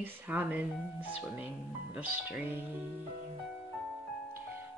Tiny salmon swimming the stream.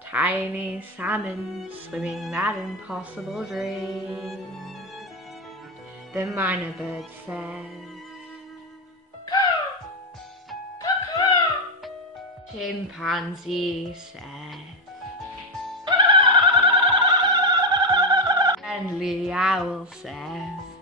Tiny salmon swimming that impossible dream. The myna bird says, Chimpanzee says, the owl says,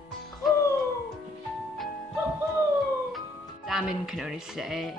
I'm in Kenona today.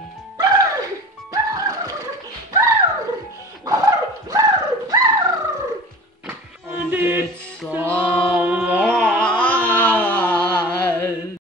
and it's